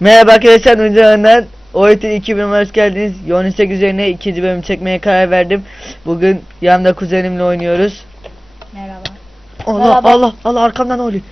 Merhaba arkadaşlar Ucağından OET 2000 hoş geldiniz. Yoğun istek üzerine ikinci bölüm çekmeye karar verdim. Bugün yanımda kuzenimle oynuyoruz. Merhaba. Allah Merhaba. Allah Allah arkamdan oluyor?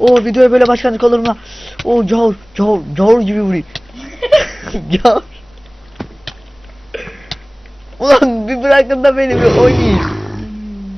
O videoya böyle başkanlık olur mu? O cavur cavur cavur gibi vuruyor. cavur. Ulan bir bırakın da beni bir oynayayım.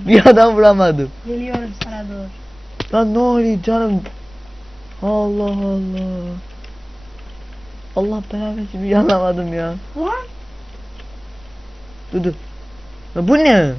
Bir adam vuramadım. Geliyorum sana doğru. Lan ne oluyor canım? Allah Allah. Allah versin bir yanamadım ya. Lan. Dur dur. Ya bu ne?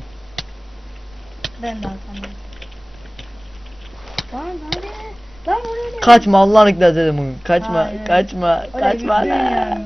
Ben de atamıyorum. Lan hadi. Buraya ne? Kaçma Allah'ını ikna dedim bugün. Kaçma, Hayır. kaçma, Öyle kaçma lan. yani.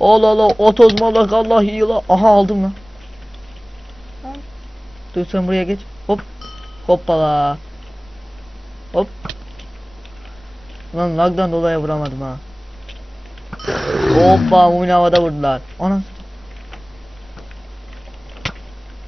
Allah Allah otoz malak Allah iyi la. Aha aldım lan. Lan. Dur sen buraya geç. Hop. Hoppala. Hop. Lan lagdan dolayı vuramadım ha. Hoppa mumin havada vurdular. Ana.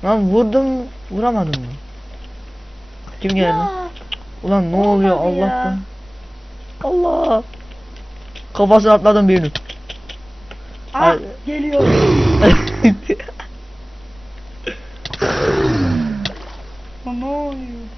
Lan vurdum vuramadım mı? Kim geldi? Ya. Ulan ne oluyor olmadı ya. Allah'tan. Allah. Kafasına atladım birini. Ah Ay. geliyor. Ne oluyor?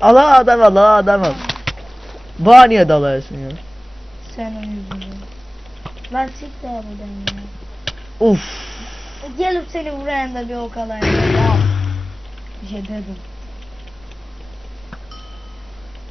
Allah adam Allah adam al. Bana niye dalıyorsun ya? Senin yüzünden. Lan çık da buradan ya. Uf. Gelip seni vuran da bir ok alayım. Ya. Bir şey dedim.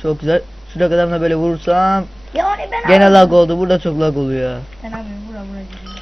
Çok güzel. Kadar da böyle vurursam Yani ben gene aldım. lag oldu. Burada çok lag oluyor. Sen abi vura vura gidiyor.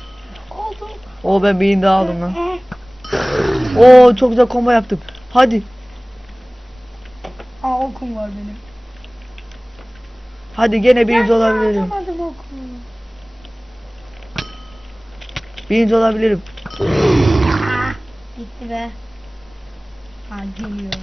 Oldu. O ben birini daha aldım lan. Oo çok güzel combo yaptım. Hadi. Aa okum var benim. Hadi gene birinci olabilirim. Atamadım okumu. Birinci olabilirim. Gitti be. Ha geliyor.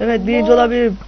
Evet birinci olabilirim.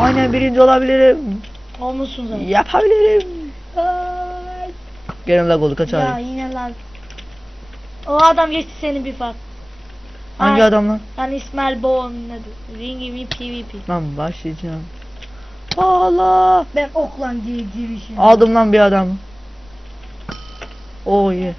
Aynen birinci olabilirim. Olmuşsun zaten. Yapabilirim. Ay. Gene lag oldu kaç Ya yine lag. O adam geçti seni bir fark. Hangi Ay. adam lan? Yani İsmail Boğan nedir? Ringi mi PvP. Lan başlayacağım. Allah. Ben oklan diye girişim. Aldım lan bir adam. Oh yeah.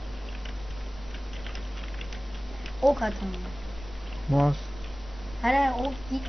Ok atamam. Mouse. Hele ok git.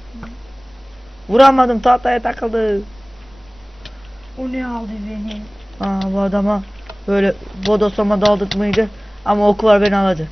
Vuramadım tahtaya takıldı. O ne aldı beni? Aa bu adama böyle bodoslama daldırtmaydı ama oku var beni alacak.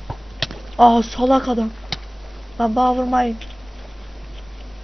Aa salak adam. Lan bana vurmayın.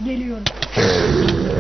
Geliyorum.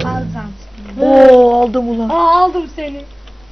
Alacağım. Oo aldım ulan. Aa aldım seni.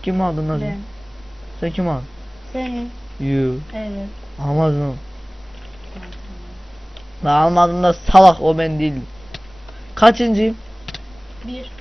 Kim aldın sen? Ben. Sen kim aldın? Seni. You. Evet. Almadın o. Lan almadım da salak o ben değilim. Kaçıncıyım? Bir.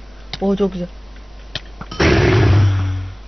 Oo çok güzel.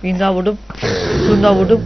Birini daha vurdum. Bunu da vurdum.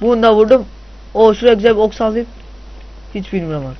Bunu da vurdum. Oo şuraya güzel bir ok sallayayım. Hiç bilmiyorum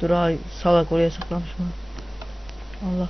Dur ay salak oraya saklamış mı? Allah.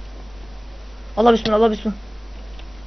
Allah bismillah Allah bismillah.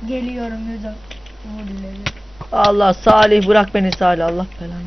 Geliyorum yüzüm. Allah Salih bırak beni Salih Allah belanı.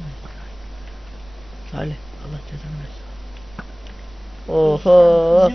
Salih Allah cezanı. Oho.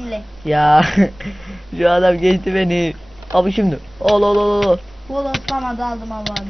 Ya şu adam geçti beni. Abi şimdi. Ol ol ol ol. Bol atlamadı aldım Allah'ım.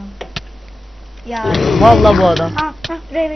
Ya. Valla bu adam. Ah ah Remy.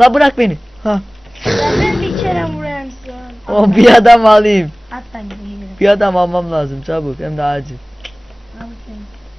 La bırak beni. Ha. Ben bir kere vurayım sana. O bir adam alayım. Hatta gidelim. Bir adam almam lazım çabuk hem de acil.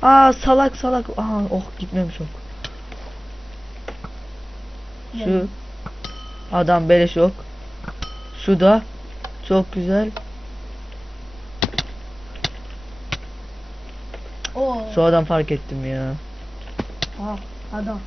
Aa salak salak. Aha oh gitmemiş ok. Şu adam beleş ok. Şu da çok güzel. Oo. Adam fark ettim ya. Ah adam.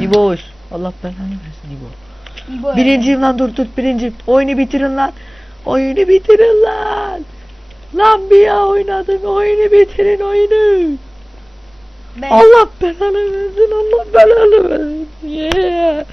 İboş. Allah belanı versin İbo. İbo Birinciyim lan dur tut birinciyim. Oyunu bitirin lan. Oyunu bitirin lan. Lan bir ya oynadım. Oyunu bitirin oyunu. Ben, Allah belanı versin. Allah belanı versin. Yeah.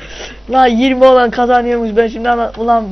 Lan 20 olan kazanıyormuş ben şimdi ana ulan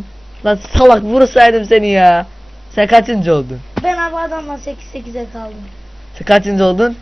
lan salak vursaydım seni ya. Sen kaçıncı oldun? ben abi adamla 8-8'e kaldım. Sen kaçıncı oldun?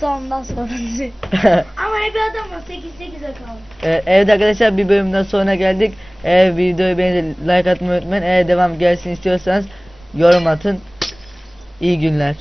Sondan sonra. Ama hep adamla 8-8'e kaldım. Ee, evet arkadaşlar bir bölümden sonra geldik. Eğer videoyu beğenip like atmayı unutmayın. Eğer devam gelsin istiyorsanız yorum atın. İyi günler.